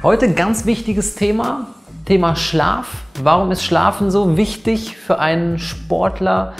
Heute ein ganz wichtiges Thema, Thema Schlaf. Warum ist Schlafen so wichtig für einen Sportler?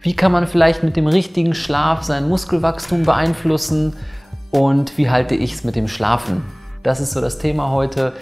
Wie kann man vielleicht mit dem richtigen Schlaf sein Muskelwachstum beeinflussen? Und wie halte ich es mit dem Schlafen? Das ist so das Thema heute.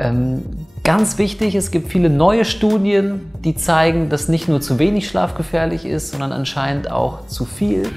Ähm, ganz wichtig, es gibt viele neue Studien, die zeigen, dass nicht nur zu wenig Schlaf gefährlich ist, sondern anscheinend auch zu viel.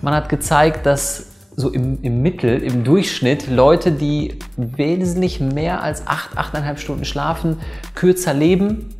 Man hat gezeigt, dass so im, im Mittel, im Durchschnitt Leute, die wesentlich mehr als 8, 8,5 Stunden schlafen, kürzer leben.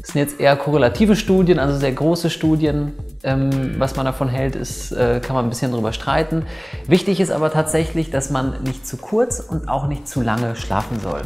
Das sind jetzt eher korrelative Studien, also sehr große Studien. Ähm, was man davon hält, ist, äh, kann man ein bisschen drüber streiten. Wichtig ist aber tatsächlich, dass man nicht zu kurz und auch nicht zu lange schlafen soll.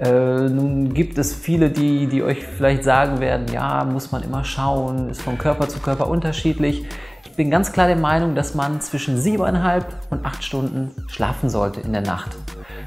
Äh, nun gibt es viele, die, die euch vielleicht sagen werden, ja, muss man immer schauen, ist von Körper zu Körper unterschiedlich. Ich bin ganz klar der Meinung, dass man zwischen siebeneinhalb und acht Stunden schlafen sollte in der Nacht.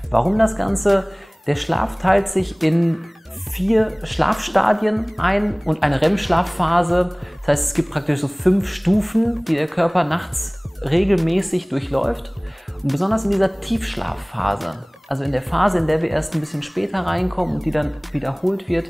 Warum das Ganze? Der Schlaf teilt sich in vier Schlafstadien ein und eine REM-Schlafphase. Das heißt, es gibt praktisch so fünf Stufen, die der Körper nachts regelmäßig durchläuft. Und besonders in dieser Tiefschlafphase, also in der Phase, in der wir erst ein bisschen später reinkommen und die dann wiederholt wird,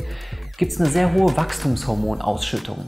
gibt es eine sehr hohe Wachstumshormonausschüttung.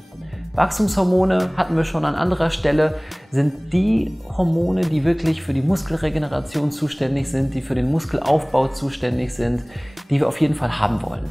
Wachstumshormone hatten wir schon an anderer Stelle, sind die Hormone, die wirklich für die Muskelregeneration zuständig sind, die für den Muskelaufbau zuständig sind, die wir auf jeden Fall haben wollen.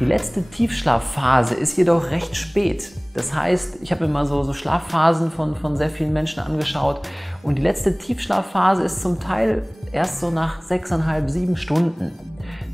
Die letzte Tiefschlafphase ist jedoch recht spät. Das heißt, ich habe mir mal so, so Schlafphasen von, von sehr vielen Menschen angeschaut und die letzte Tiefschlafphase ist zum Teil erst so nach sechseinhalb, sieben Stunden.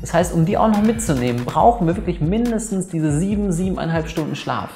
Das heißt, um die auch noch mitzunehmen, brauchen wir wirklich mindestens diese sieben, siebeneinhalb Stunden Schlaf.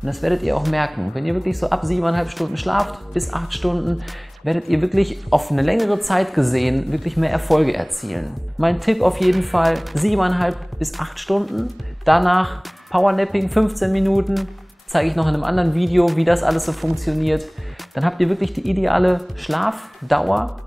Und das werdet ihr auch merken. Wenn ihr wirklich so ab siebeneinhalb Stunden schlaft, bis acht Stunden, werdet ihr wirklich auf eine längere Zeit gesehen wirklich mehr Erfolge erzielen. Mein Tipp auf jeden Fall siebeneinhalb bis acht Stunden. Danach Powernapping 15 Minuten. Zeige ich noch in einem anderen Video, wie das alles so funktioniert. Dann habt ihr wirklich die ideale Schlafdauer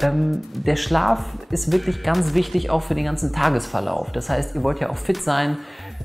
ähm, der Schlaf ist wirklich ganz wichtig auch für den ganzen Tagesverlauf. Das heißt, ihr wollt ja auch fit sein,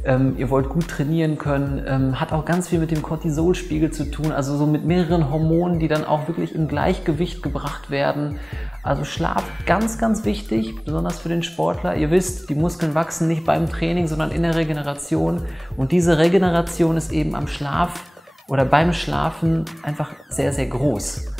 ähm, ihr wollt gut trainieren können, ähm, hat auch ganz viel mit dem Cortisolspiegel zu tun, also so mit mehreren Hormonen, die dann auch wirklich im Gleichgewicht gebracht werden. Also Schlaf ganz, ganz wichtig, besonders für den Sportler. Ihr wisst, die Muskeln wachsen nicht beim Training, sondern in der Regeneration. Und diese Regeneration ist eben am Schlaf oder beim Schlafen einfach sehr, sehr groß.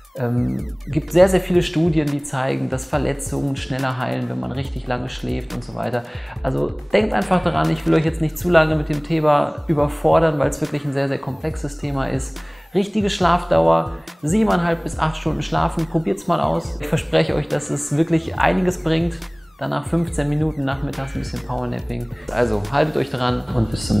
Ähm, gibt sehr, sehr viele Studien, die zeigen, dass Verletzungen schneller heilen, wenn man richtig lange schläft und so weiter. Also denkt einfach daran, ich will euch jetzt nicht zu lange mit dem Thema überfordern, weil es wirklich ein sehr, sehr komplexes Thema ist. Richtige Schlafdauer, siebeneinhalb bis acht Stunden schlafen, probiert es mal aus. Ich verspreche euch, dass es wirklich einiges bringt. Danach 15 Minuten nachmittags ein bisschen Powernapping. Also haltet euch dran und bis zum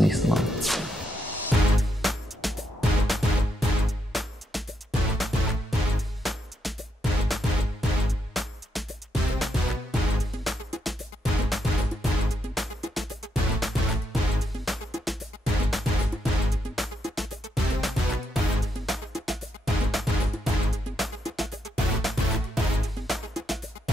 nächsten Mal.